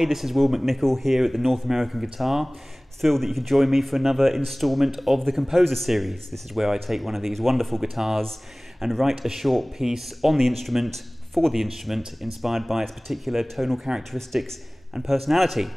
Hi, this is Will McNicol here at the North American Guitar. Thrilled that you could join me for another instalment of the Composer Series. This is where I take one of these wonderful guitars and write a short piece on the instrument for the instrument, inspired by its particular tonal characteristics and personality.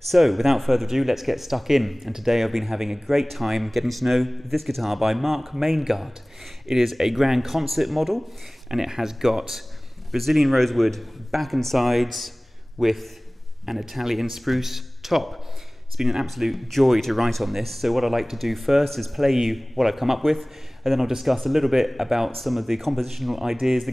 So, without further ado, let's get stuck in. And today I've been having a great time getting to know this guitar by Mark Maingard. It is a grand concert model and it has got Brazilian rosewood back and sides with an Italian spruce top. It's been an absolute joy to write on this. So what I'd like to do first is play you what I've come up with, and then I'll discuss a little bit about some of the compositional ideas the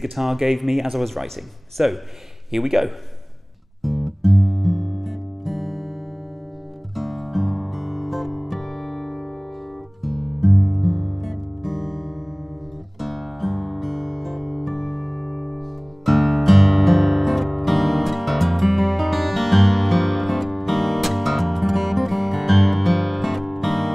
guitar gave me as I was writing. So here we go.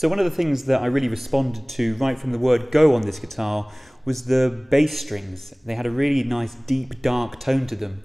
So one of the things that I really responded to right from the word go on this guitar was the bass strings. They had a really nice deep dark tone to them.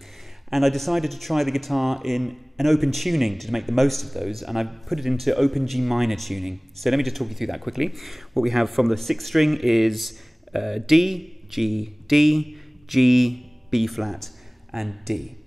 And I decided to try the guitar in an open tuning to make the most of those, and I put it into open G minor tuning. So let me just talk you through that quickly. What we have from the sixth string is uh, D, G, D, G, B flat, and D.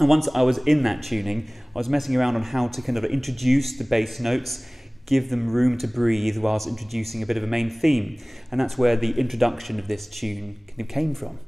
And once I was in that tuning, I was messing around on how to kind of introduce the bass notes give them room to breathe whilst introducing a bit of a main theme. And that's where the introduction of this tune kind of came from.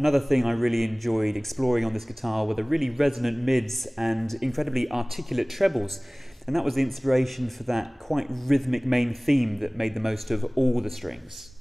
Another thing I really enjoyed exploring on this guitar were the really resonant mids and incredibly articulate trebles. And that was the inspiration for that quite rhythmic main theme that made the most of all the strings.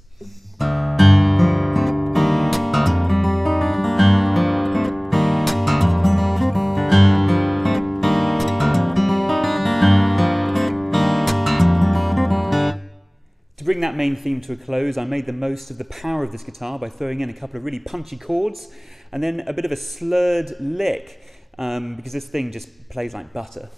To bring that main theme to a close, I made the most of the power of this guitar by throwing in a couple of really punchy chords and then a bit of a slurred lick um, because this thing just plays like butter.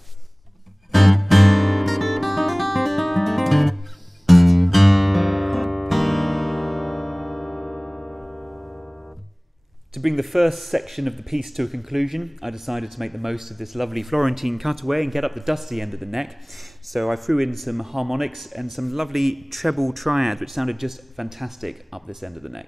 Bring the first section of the piece to a conclusion, I decided to make the most of this lovely Florentine cutaway and get up the dusty end of the neck. So I threw in some harmonics and some lovely treble triads, which sounded just fantastic up this end of the neck.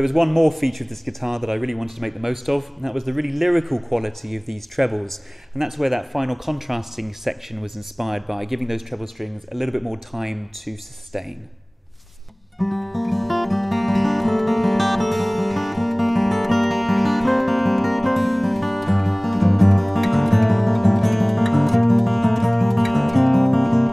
There was one more feature of this guitar that I really wanted to make the most of, and that was the really lyrical quality of these trebles. And that's where that final contrasting section was inspired by, giving those treble strings a little bit more time to sustain.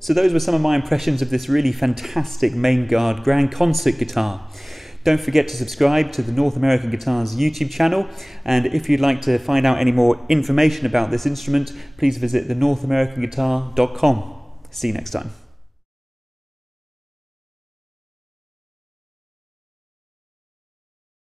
So those were some of my impressions of this really fantastic Maingard grand concert guitar. Don't forget to subscribe to the North American Guitars YouTube channel, and if you'd like to find out any more information about this instrument, please visit thenorthamericanguitar.com. See you next time.